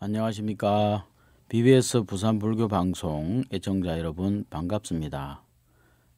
안녕하십니까. BBS 부산 불교 방송 애청자 여러분 반갑습니다.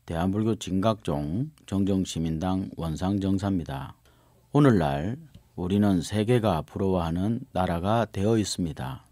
대한불교 진각종 정정시민당 원상정사입니다. 오늘날 우리는 세계가 부러워하는 나라가 되어 있습니다.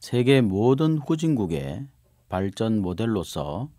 세계 모든 후진국의 발전 모델로서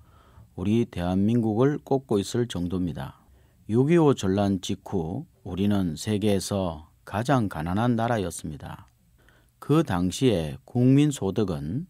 우리 대한민국을 꼽고 있을 정도입니다. 6.25 전란 직후 우리는 세계에서 가장 가난한 나라였습니다. 그 당시에 국민 소득은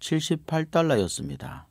78달러였습니다.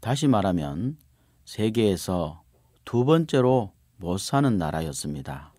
다시 말하면 세계에서 두 번째로 못 사는 나라였습니다.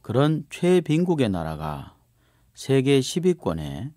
그런 최빈국의 나라가 세계 10위권의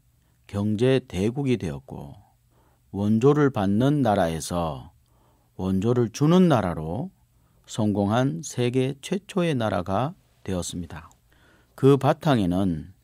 경제 대국이 되었고 원조를 받는 나라에서 원조를 주는 나라로 성공한 세계 최초의 나라가 되었습니다. 그 바탕에는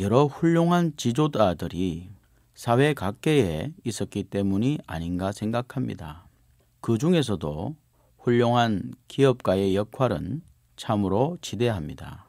여러 훌륭한 지도자들이 사회 각계에 있었기 때문이 아닌가 생각합니다. 그 중에서도 훌륭한 기업가의 역할은 참으로 지대합니다.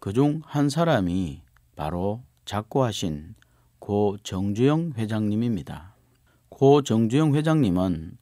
그중 한 사람이 바로 작고하신 고 정주영 회장님입니다. 고 정주영 회장님은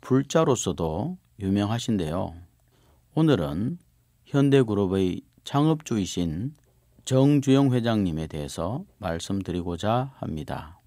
불자로서도 유명하신데요. 오늘은 현대그룹의 창업주이신 정주영 회장님에 대해서 말씀드리고자 합니다.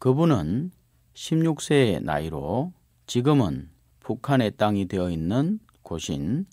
그분은 16세의 나이로 지금은 북한의 땅이 되어 있는 곳인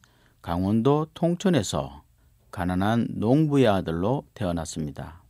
강원도 통천에서 가난한 농부의 아들로 태어났습니다.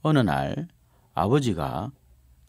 어느 날 아버지가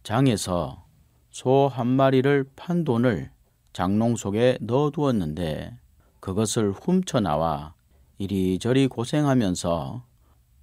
장에서 소 한 마리를 판 돈을 장롱 속에 넣어두었는데 그것을 훔쳐 나와 이리저리 고생하면서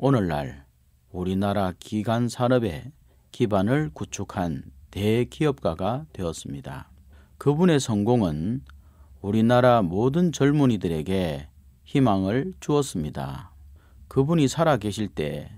오늘날 우리나라 기간 산업의 기반을 구축한 대기업가가 되었습니다. 그분의 성공은 우리나라 모든 젊은이들에게 희망을 주었습니다. 그분이 살아 계실 때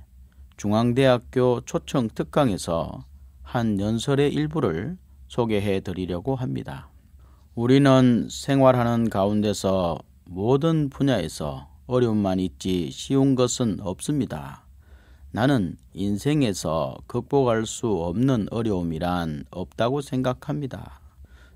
중앙대학교 초청 특강에서 한 연설의 일부를 소개해 드리려고 합니다. 우리는 생활하는 가운데서 모든 분야에서 어려움만 있지 쉬운 것은 없습니다. 나는 인생에서 극복할 수 없는 어려움이란 없다고 생각합니다.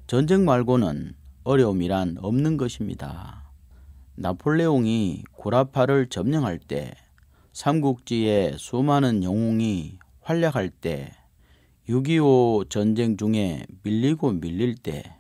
전쟁 말고는 어려움이란 없는 것입니다. 나폴레옹이 구라파를 점령할 때, 삼국지의 수많은 영웅이 활약할 때, 6.25 전쟁 중에 밀리고 밀릴 때,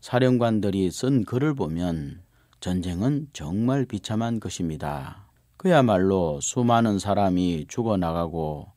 사령관들이 쓴 글을 보면 전쟁은 정말 비참한 것입니다. 그야말로 수많은 사람이 죽어나가고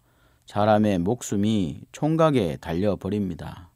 사람의 목숨이 총각에 달려버립니다.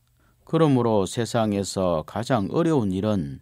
그러므로 세상에서 가장 어려운 일은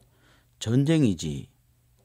전쟁이지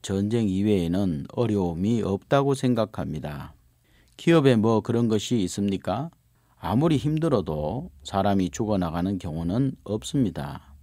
전쟁 이외에는 어려움이 없다고 생각합니다. 기업에 뭐 그런 것이 있습니까? 아무리 힘들어도 사람이 죽어나가는 경우는 없습니다.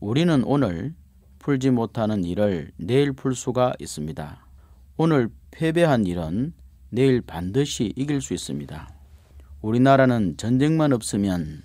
우리는 오늘 풀지 못하는 일을 내일 풀 수가 있습니다. 오늘 패배한 일은 내일 반드시 이길 수 있습니다. 우리나라는 전쟁만 없으면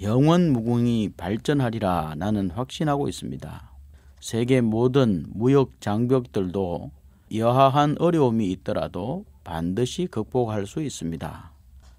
영원 무궁히 발전하리라 나는 확신하고 있습니다. 세계 모든 무역 장벽들도 여하한 어려움이 있더라도 반드시 극복할 수 있습니다.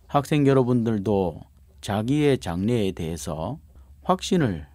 학생 여러분들도 자기의 장래에 대해서 확신을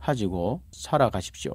가지고 살아가십시오.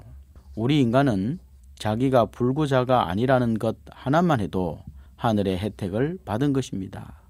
우리 인간은 자기가 불구자가 아니라는 것 하나만 해도 하늘의 혜택을 받은 것입니다.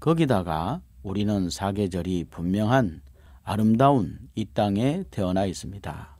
거기다가 우리는 사계절이 분명한 아름다운 이 땅에 태어나 있습니다.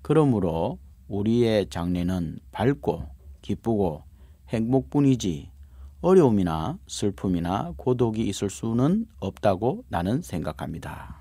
그러므로 우리의 장래는 밝고 기쁘고 행복뿐이지 어려움이나 슬픔이나 고독이 있을 수는 없다고 나는 생각합니다.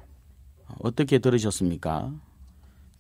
어떻게 들으셨습니까?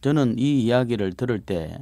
저는 이 이야기를 들을 때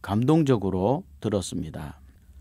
감동적으로 들었습니다.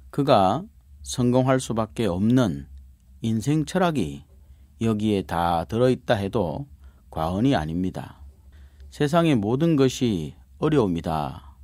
그가 성공할 수밖에 없는 인생 철학이 여기에 다 들어있다 해도 과언이 아닙니다. 세상의 모든 것이 어려움이다.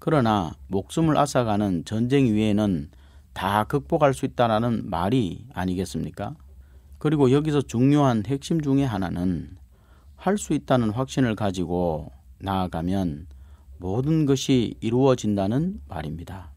그러나 목숨을 앗아가는 전쟁 위에는 다 극복할 수 있다라는 말이 아니겠습니까? 그리고 여기서 중요한 핵심 중의 하나는 할 수 있다는 확신을 가지고 나아가면 모든 것이 이루어진다는 말입니다.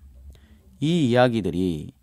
이 이야기들이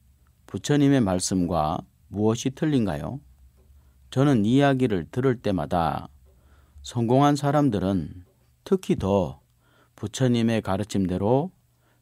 부처님의 말씀과 무엇이 틀린가요? 저는 이야기를 들을 때마다 성공한 사람들은 특히 더 부처님의 가르침대로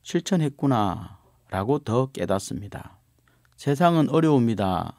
실천했구나 라고 더 깨닫습니다. 세상은 어려웁니다.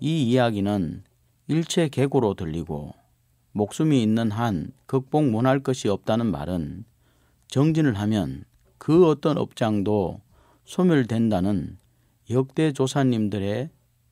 이 이야기는 일체 개고로 들리고 목숨이 있는 한 극복 못할 것이 없다는 말은 정진을 하면 그 어떤 업장도 소멸된다는 역대 조사님들의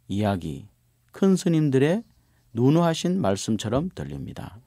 이야기, 큰 스님들의 누누하신 말씀처럼 들립니다.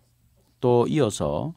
또 이어서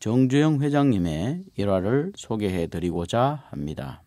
정주영 회장님의 일화를 소개해 드리고자 합니다.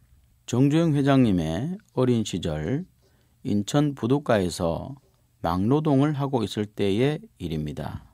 정주영 회장님의 어린 시절 인천 부둣가에서 막노동을 하고 있을 때의 일입니다.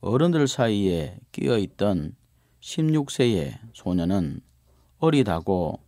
어른들 사이에 끼어 있던 16세의 소녀는 어리다고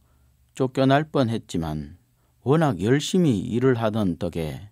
쫓겨날 뻔했지만 워낙 열심히 일을 하던 덕에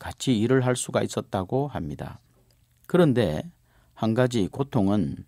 같이 일을 할 수가 있었다고 합니다. 그런데 한 가지 고통은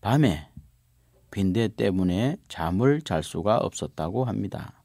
밤에 빈대 때문에 잠을 잘 수가 없었다고 합니다.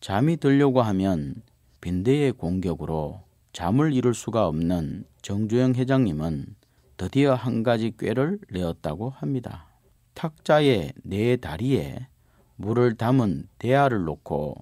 잠이 들려고 하면 빈대의 공격으로 잠을 이룰 수가 없는 정주영 회장님은 드디어 한 가지 꾀를 내었다고 합니다. 탁자의 네 다리에 물을 담은 대야를 놓고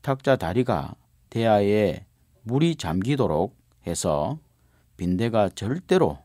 탁자 다리가 대야에 물이 잠기도록 해서 빈대가 절대로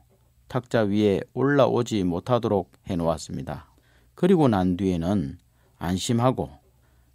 탁자 위에 올라오지 못하도록 해 놓았습니다. 그리고 난 뒤에는 안심하고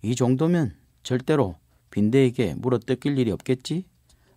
이 정도면 절대로 빈대에게 물어 뜯길 일이 없겠지?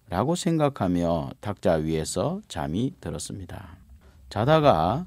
라고 생각하며 탁자 위에서 잠이 들었습니다. 자다가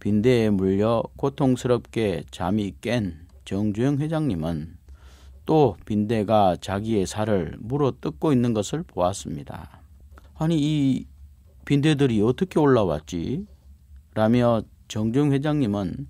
빈대에 물려 고통스럽게 잠이 깬 정주영 회장님은 또 빈대가 자기의 살을 물어 뜯고 있는 것을 보았습니다. 아니 이 빈대들이 어떻게 올라왔지? 라며 정중 회장님은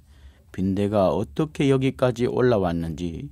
빈대가 어떻게 여기까지 올라왔는지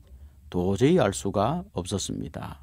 도저히 알 수가 없었습니다.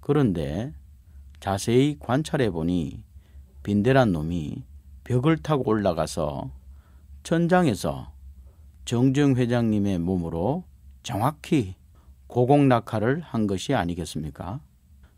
그런데 자세히 관찰해 보니 빈대란 놈이 벽을 타고 올라가서 천장에서 정중 회장님의 몸으로 정확히 고공낙하를 한 것이 아니겠습니까?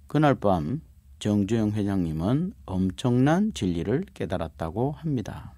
그날 밤 정주영 회장님은 엄청난 진리를 깨달았다고 합니다.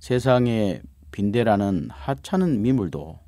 세상에 빈대라는 하찮은 미물도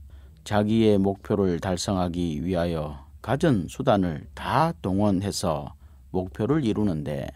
자기의 목표를 달성하기 위하여 가진 수단을 다 동원해서 목표를 이루는데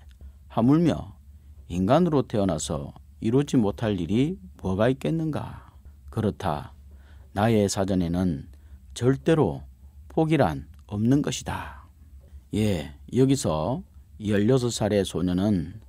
하물며 인간으로 태어나서 이루지 못할 일이 뭐가 있겠는가? 그렇다. 나의 사전에는 절대로 포기란 없는 것이다. 예, 여기서 16살의 소녀는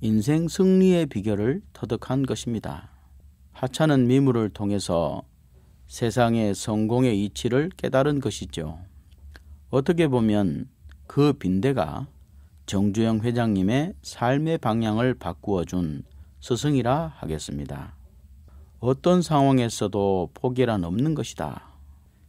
인생 승리의 비결을 터득한 것입니다. 하찮은 미물을 통해서 세상의 성공의 이치를 깨달은 것이죠. 어떻게 보면 그 빈대가 정주영 회장님의 삶의 방향을 바꾸어 준 스승이라 하겠습니다. 어떤 상황에서도 포기란 없는 것이다.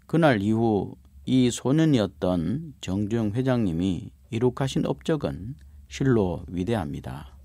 그날 이후 이 소년이었던 정주영 회장님이 이룩하신 업적은 실로 위대합니다.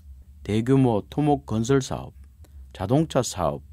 대규모 토목 건설 사업, 자동차 사업,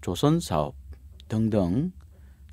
조선 사업 등등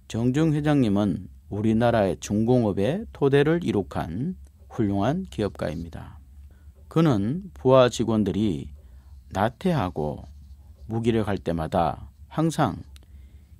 정중 회장님은 우리나라의 중공업의 토대를 이룩한 훌륭한 기업가입니다. 그는 부하 직원들이 나태하고 무기력할 때마다 항상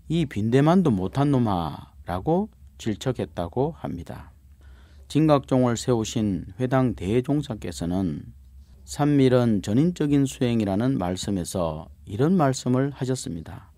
이 빈대만도 못한 놈아 라고 질척했다고 합니다. 진각종을 세우신 회당 대종사께서는 산밀은 전인적인 수행이라는 말씀에서 이런 말씀을 하셨습니다.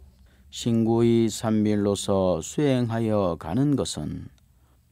신구의 산밀로서 수행하여 가는 것은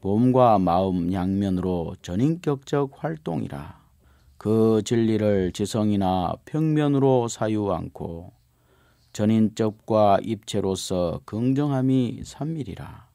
몸과 마음 양면으로 전인격적 활동이라 그 진리를 지성이나 평면으로 사유 않고 전인적과 입체로서 긍정함이 산밀이라.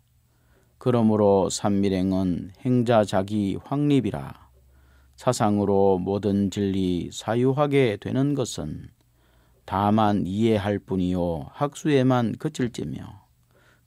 그러므로 삼밀행은 행자 자기 확립이라 사상으로 모든 진리 사유하게 되는 것은 다만 이해할 뿐이요 학수에만 그칠지며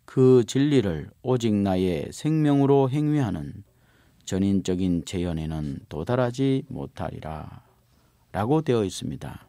그 진리를 오직 나의 생명으로 행위하는 전인적인 재현에는 도달하지 못하리라 라고 되어 있습니다.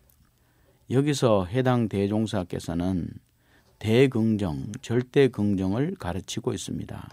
여기서 해당 대종사께서는 대긍정, 절대긍정을 가르치고 있습니다.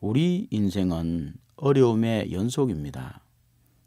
우리 인생은 어려움의 연속입니다.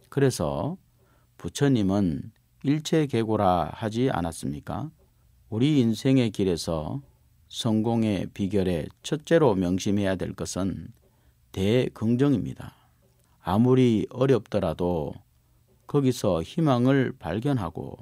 그래서 부처님은 일체계고라 하지 않았습니까? 우리 인생의 길에서 성공의 비결에 첫째로 명심해야 될 것은 대긍정입니다. 아무리 어렵더라도 거기서 희망을 발견하고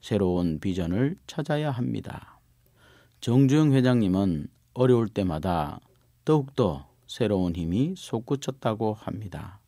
새로운 비전을 찾아야 합니다. 정주영 회장님은 어려울 때마다 더욱더 새로운 힘이 솟구쳤다고 합니다.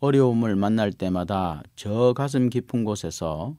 어려움을 만날 때마다 저 가슴 깊은 곳에서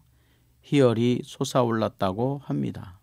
희열이 솟아올랐다고 합니다.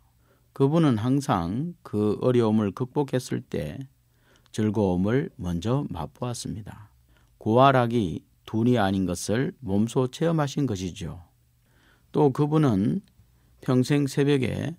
그분은 항상 그 어려움을 극복했을 때 즐거움을 먼저 맛보았습니다. 고아락이 둘이 아닌 것을 몸소 체험하신 것이죠. 또 그분은 평생 새벽에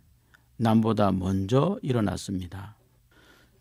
남보다 먼저 일어났습니다.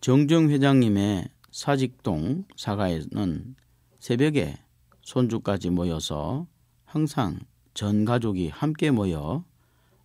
정중 회장님의 사직동 사가에는 새벽에 손주까지 모여서 항상 전 가족이 함께 모여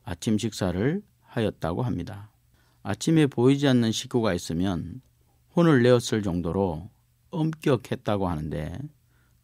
아침 식사를 하였다고 합니다. 아침에 보이지 않는 식구가 있으면 혼을 내었을 정도로 엄격했다고 하는데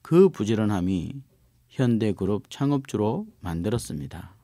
그 부지런함이 현대그룹 창업주로 만들었습니다.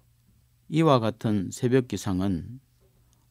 이와 같은 새벽 기상은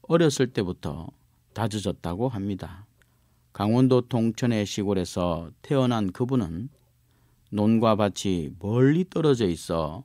어렸을 때부터 다져졌다고 합니다. 강원도 통천의 시골에서 태어난 그분은 논과 밭이 멀리 떨어져 있어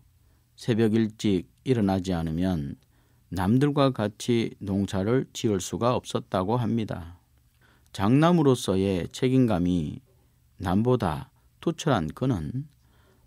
새벽 일찍 일어나지 않으면 남들과 같이 농사를 지을 수가 없었다고 합니다. 장남으로서의 책임감이 남보다 투철한 그는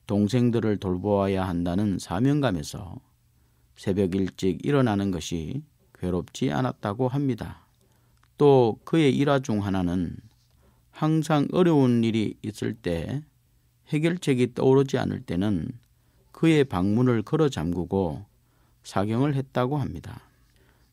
동생들을 돌보아야 한다는 사명감에서 새벽 일찍 일어나는 것이 괴롭지 않았다고 합니다. 또 그의 일화 중 하나는 항상 어려운 일이 있을 때 해결책이 떠오르지 않을 때는 그의 방문을 걸어 잠그고 사경을 했다고 합니다.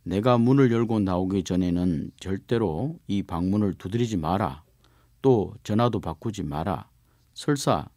내가 문을 열고 나오기 전에는 절대로 이 방문을 두드리지 마라. 또 전화도 바꾸지 마라. 설사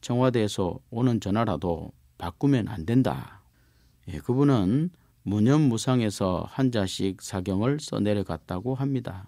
청와대에서 오는 전화라도 바꾸면 안 된다. 예, 그분은 무념무상에서 한 자씩 사경을 써내려갔다고 합니다.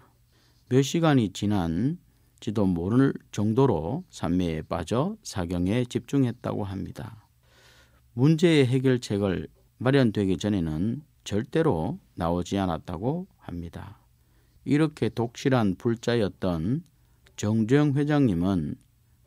몇 시간이 지난 지도 모를 정도로 산매에 빠져 사경에 집중했다고 합니다. 문제의 해결책을 마련되기 전에는 절대로 나오지 않았다고 합니다. 이렇게 독실한 불자였던 정주영 회장님은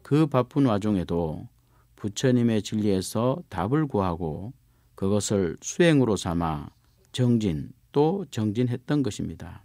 그 바쁜 와중에도 부처님의 진리에서 답을 구하고 그것을 수행으로 삼아 정진 또 정진했던 것입니다.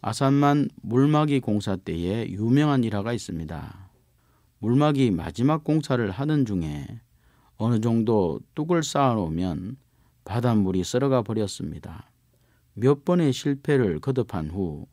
아산만 물막이 공사 때에 유명한 일화가 있습니다. 물막이 마지막 공사를 하는 중에 어느 정도 뚝을 쌓아놓으면 바닷물이 썰어가 버렸습니다. 몇 번의 실패를 거듭한 후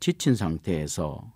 지친 상태에서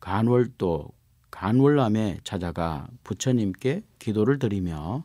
간월도 간월남에 찾아가 부처님께 기도를 드리며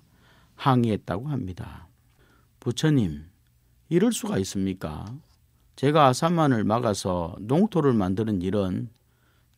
항의했다고 합니다. 부처님, 이럴 수가 있습니까? 제가 아산만을 막아서 농토를 만드는 일은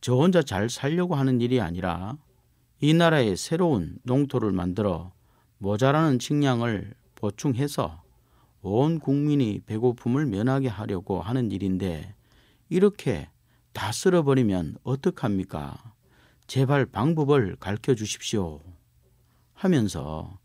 저 혼자 잘 살려고 하는 일이 아니라 이 나라에 새로운 농토를 만들어 모자라는 식량을 보충해서 온 국민이 배고픔을 면하게 하려고 하는 일인데 이렇게 다 쓸어버리면 어떡합니까? 제발 방법을 가르쳐 주십시오. 하면서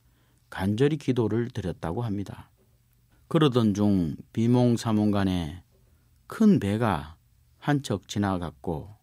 간절히 기도를 드렸다고 합니다. 그러던 중 비몽사몽간에 큰 배가 한 척 지나갔고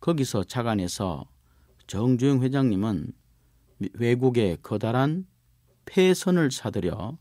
거기서 차관에서 정주영 회장님은 외국의 커다란 폐선을 사들여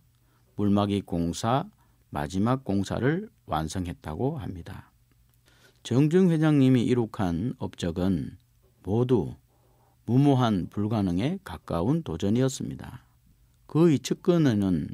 물막이 공사 마지막 공사를 완성했다고 합니다. 정중 회장님이 이룩한 업적은 모두 무모한 불가능에 가까운 도전이었습니다. 그의 측근에는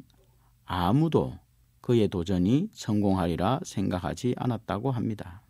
아무도 그의 도전이 성공하리라 생각하지 않았다고 합니다.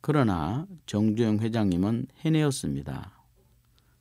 그러나 정주영 회장님은 해내었습니다.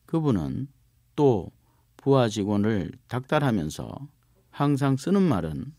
그분은 또 부하 직원을 닥달하면서 항상 쓰는 말은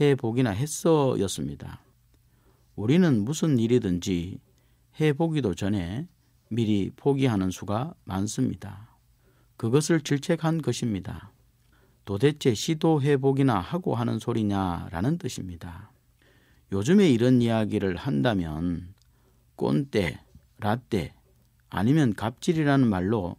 해보기나 했어였습니다. 우리는 무슨 일이든지 해보기도 전에 미리 포기하는 수가 많습니다. 그것을 질책한 것입니다. 도대체 시도해보기나 하고 하는 소리냐라는 뜻입니다. 요즘에 이런 이야기를 한다면 꼰대, 라떼, 아니면 갑질이라는 말로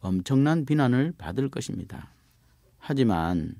엄청난 비난을 받을 것입니다. 하지만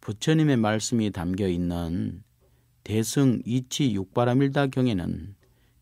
부처님의 말씀이 담겨 있는 대승 이치 육바라밀다 경에는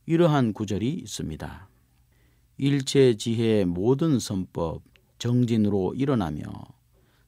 이러한 구절이 있습니다. 일체 지혜의 모든 선법 정진으로 일어나며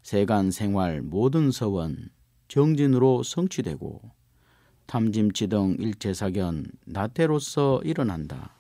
세간 생활 모든 서원 정진으로 성취되고 탐짐치 등 일체 사견 나태로서 일어난다.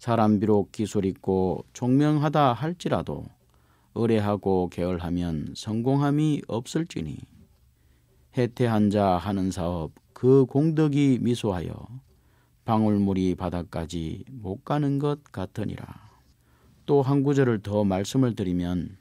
사람 비록 기술 있고 종명하다 할지라도 의뢰하고 계열하면 성공함이 없을지니 해태한 자 하는 사업 그 공덕이 미소하여 방울물이 바닥까지 못 가는 것 같으니라. 또 한 구절을 더 말씀을 드리면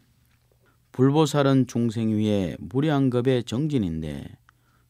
불보살은 중생 위에 무량겁의 정진인데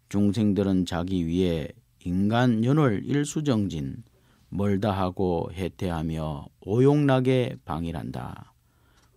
중생들은 자기 위에 인간 연월 일수정진 멀다 하고 해태하며 오용나게 방일한다.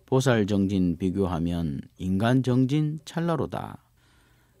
보살 정진 비교하면 인간 정진 찰나로다.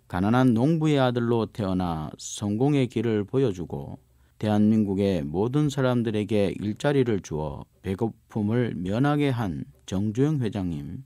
가난한 농부의 아들로 태어나 성공의 길을 보여주고 대한민국의 모든 사람들에게 일자리를 주어 배고픔을 면하게 한 정주영 회장님.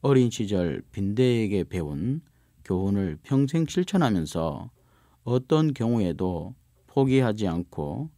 어린 시절 빈대에게 배운 교훈을 평생 실천하면서 어떤 경우에도 포기하지 않고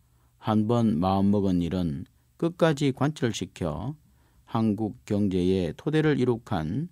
한 번 마음먹은 일은 끝까지 관철시켜 한국 경제의 토대를 이룩한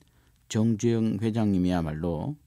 정주영 회장님이야말로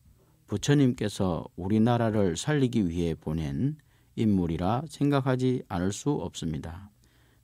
부처님께서 우리나라를 살리기 위해 보낸 인물이라 생각하지 않을 수 없습니다.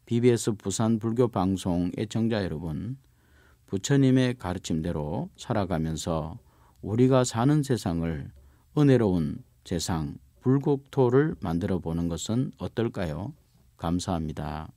BBS 부산 불교 방송 애청자 여러분, 부처님의 가르침대로 살아가면서 우리가 사는 세상을 은혜로운 세상, 불국토를 만들어 보는 것은 어떨까요? 감사합니다.